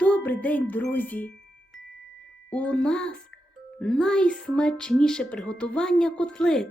Добрий день, друзі! У нас найсмачніше приготування котлет.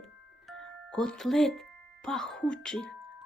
Котлет пахучих,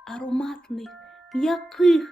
ароматних, м'яких,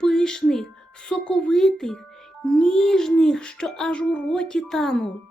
пишних, соковитих, ніжних, що аж у роті тануть.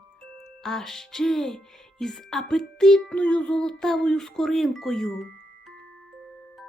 А ще із апетитною золотавою скоринкою.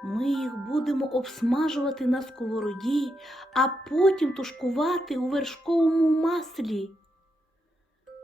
Ми їх будемо обсмажувати на сковороді, а потім тушкувати у вершковому маслі.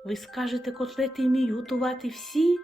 Ви скажете, котлети вмію готувати всі?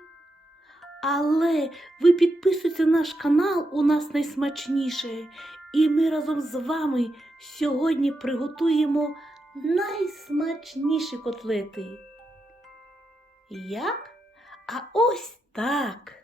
Але ви підписуйтесь на наш канал, у нас найсмачніше, і ми разом з вами сьогодні приготуємо найсмачніші котлети. Як? А ось так.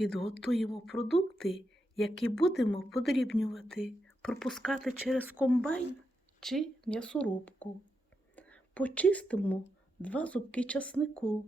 Підготуємо продукти, які будемо подрібнювати, пропускати через комбайн чи м'ясорубку. Почистимо два зубки часнику,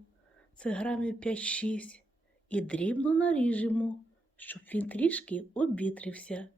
це грамів 5-6, і дрібно наріжемо, щоб він трішки обітрився.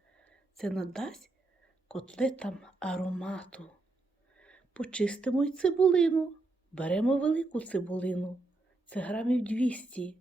Це надасть котлетам аромату. Почистимо й цибулину. Беремо велику цибулину, це грамів 200.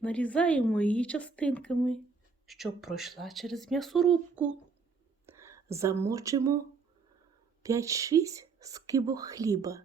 Нарізаємо її частинками, щоб пройшла через м'ясорубку. Замочимо 5-6 скибок хліба.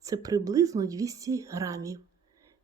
Це приблизно 200 грамів.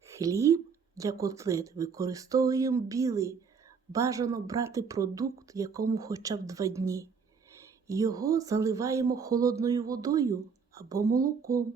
Хліб для котлет використовуємо білий. Бажано брати продукт, якому хоча б 2 дні. Його заливаємо холодною водою або молоком.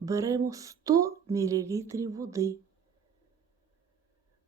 Беремо 100 мл води.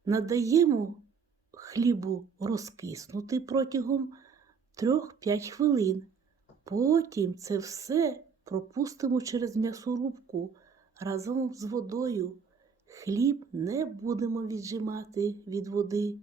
Надаємо хлібу розкиснути протягом 3-5 хвилин. Потім це все пропустимо через м'ясорубку разом з водою. Хліб не будемо віджимати від води,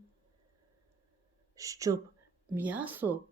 щоб м'ясо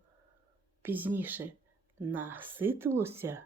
пізніше наситилося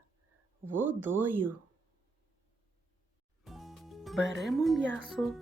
водою. Беремо м'ясо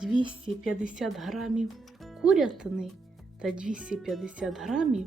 250 грамів курятини та 250 грамів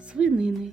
свинини.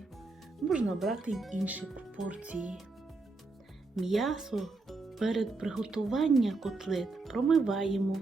Можна брати й інші порції. М'ясо перед приготуванням котлет промиваємо.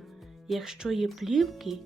Якщо є плівки,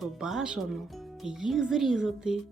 то бажано їх зрізати.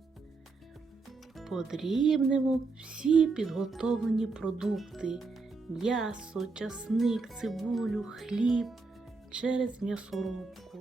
Подрібнемо всі підготовлені продукти м'ясо, часник, цибулю, хліб через м'ясорубку.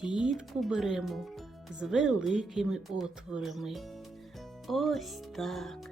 Сітку беремо з великими отворами. Ось так.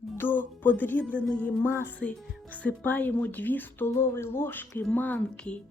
До подрібленої маси всипаємо 2 столові ложки манки.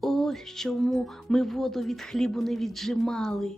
Ось чому ми воду від хлібу не віджимали.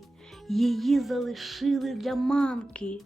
Її залишили для манки.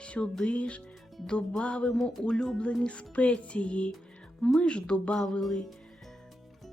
Сюди ж добавимо улюблені спеції. Ми ж добавили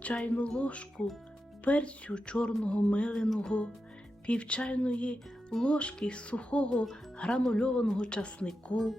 чайну ложку перцю чорного меленого, пів чайної ложки сухого гранульованого часнику,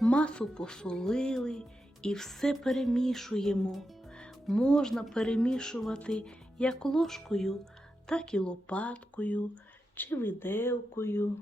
масу посолили і все перемішуємо. Можна перемішувати як ложкою, так і лопаткою чи виделкою.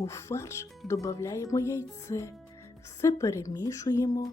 У фарш додаємо яйце, все перемішуємо,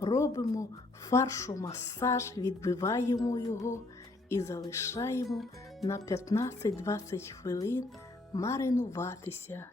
робимо фаршу масаж, відбиваємо його і залишаємо на 15-20 хвилин маринуватися.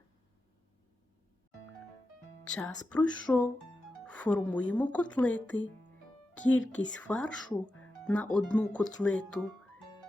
Час пройшов, формуємо котлети. Кількість фаршу на одну котлету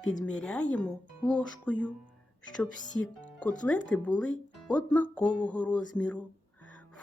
підміряємо ложкою, щоб всі котлети були однакового розміру.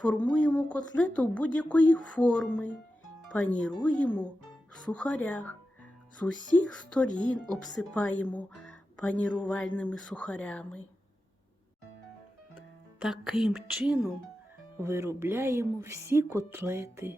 Формуємо котлету будь-якої форми, паніруємо в сухарях. З усіх сторін обсипаємо панірувальними сухарями. Таким чином виробляємо всі котлети.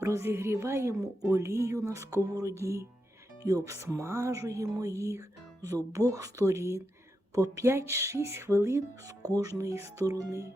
Розігріваємо олію на сковороді і обсмажуємо їх з обох сторін по 5-6 хвилин з кожної сторони.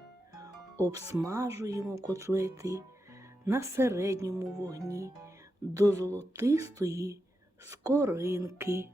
Обсмажуємо котлети на середньому вогні до золотистої скоринки.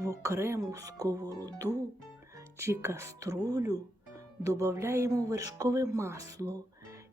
в окрему сковороду чи каструлю додаємо вершкове масло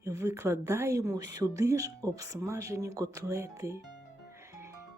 і викладаємо сюди ж обсмажені котлети.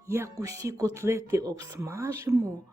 Як усі котлети обсмажимо,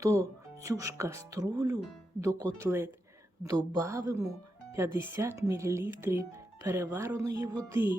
то цю ж каструлю до котлет добавимо 50 мл перевареної води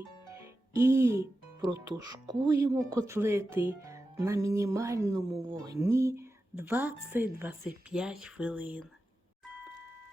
і протушкуємо котлети на мінімальному вогні 20-25 хвилин.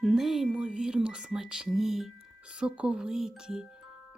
Неймовірно смачні, соковиті,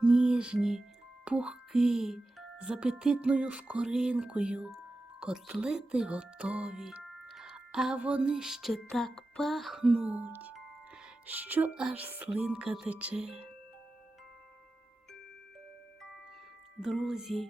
ніжні, пухкі, з апетитною скоринкою. Котлети готові, а вони ще так пахнуть, що аж слинка тече. Друзі,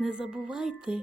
не забувайте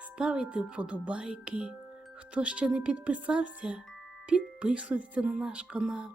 ставити вподобайки. Хто ще не підписався, підписуйтесь на наш канал,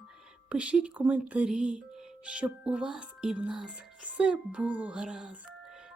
пишіть коментарі, щоб у вас і в нас все було гаразд,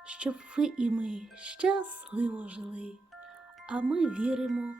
щоб ви і ми щасливо жили. А ми віримо,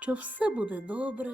що все буде добре,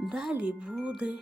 далі буде.